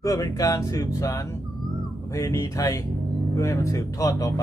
เพื่อเป็นการสืบสารประเพณีไทย เพื่อให้มันสืบทอดต่อไป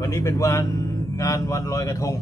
วันนี้เป็นวันงานวันลอยกระทง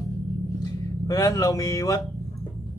เพราะฉะนั้นเรามีวั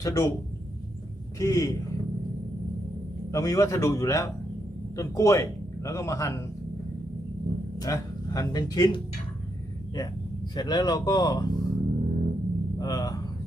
สดุที่ เรามีวัสดุอยู่แล้ว ต้นกล้วยแล้วก็มาหั่นนะหั่นเป็นชิ้นเนี่ยเสร็จแล้วเราก็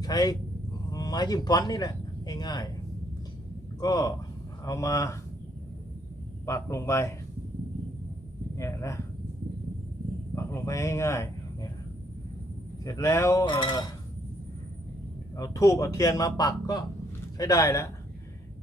ใช้ไม้จิ้มฟันนี่แหละง่ายๆก็เอามา ปักลงไป เนี่ยนะ ปักลงไปง่ายๆเนี่ย เสร็จแล้วเออเอาทูบเอาเทียนมาปักก็ใช้ได้แล้ว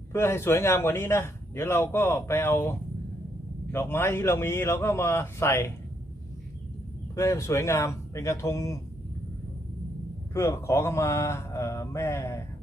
เพื่อให้สวยงามกว่านี้นะ เดี๋ยวเราก็ไปเอาดอกไม้ที่เรามีเราก็มาใส่ เพื่อให้สวยงามเป็นกระทง เพื่อขอเข้ามาแม่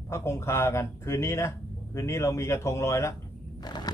พระคงคากัน คืนนี้นะ คืนนี้เรามีกระทงลอยแล้ว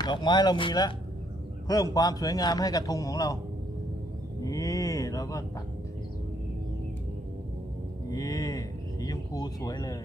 ดอกไม้เรามีแล้ว เพิ่มความสวยงามให้กระทงของเรา นี่เราก็ตัด นี่สีชมพูสวยเลย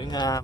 วยงาม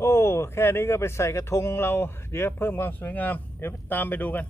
โอ้ แค่นี้ก็ไปใส่กระทงเรา เดี๋ยวเพิ่มความสวยงาม เดี๋ยวตามไปดูกัน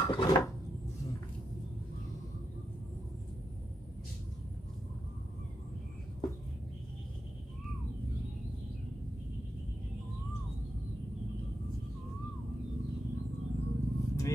น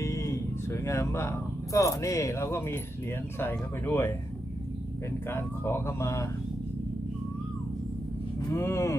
ี่สวยงามมากก็นี่เราก็มีเหรียญใส่เข้าไปด้วย เป็นการขอเข้ามา อืม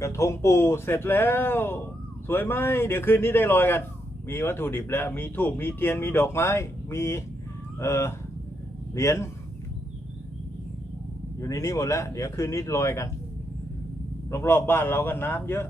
กระทงปูเสร็จแล้ว สวยไหมเดี๋ยวคืนนี้ได้ลอยกัน มีวัตถุดิบแล้ว มีทูบมีเทียนมีดอกไม้ มีเออเหรียญอยู่ในนี้หมดแล้ว เดี๋ยวคืนนี้ลอยกัน รอบๆบ้านเราก็น้ำเยอะ